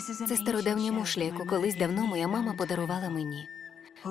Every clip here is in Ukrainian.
Це стародавня мушля, яку колись давно моя мама подарувала мені.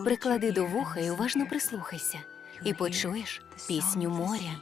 Приклади до вуха і уважно прислухайся, і почуєш пісню моря.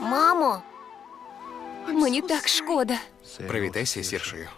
Мамо, мені так шкода. Привітайся з Сіршею.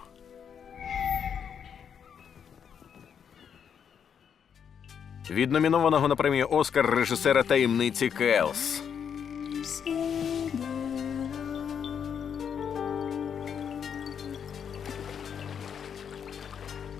Від номінованого на премію Оскар режисера таємниці Келс.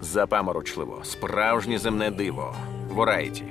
Запаморочливо, справжнє земне диво. Варайті.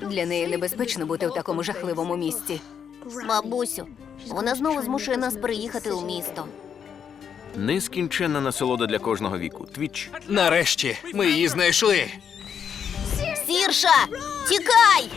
Для неї небезпечно бути в такому жахливому місці. Бабусю, вона знову змушує нас переїхати у місто. Нескінченна насолода для кожного віку. Твіч. Нарешті ми її знайшли. Сірша! Тікай!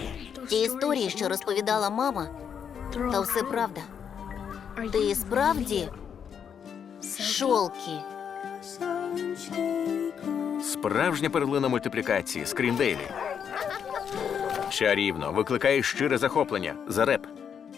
Ті історії, що розповідала мама, то все правда. Ти справді шолки. Справжня перлина мультиплікації. Скріндейлі. Чарівно, викликає щире захоплення. Зареп.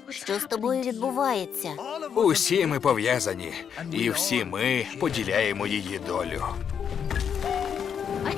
Що з тобою відбувається? Усі ми пов'язані, і всі ми поділяємо її долю.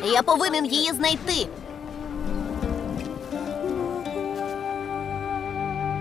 Я повинен її знайти.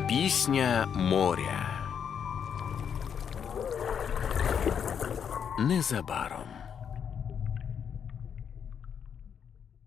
Пісня моря. Незабаром.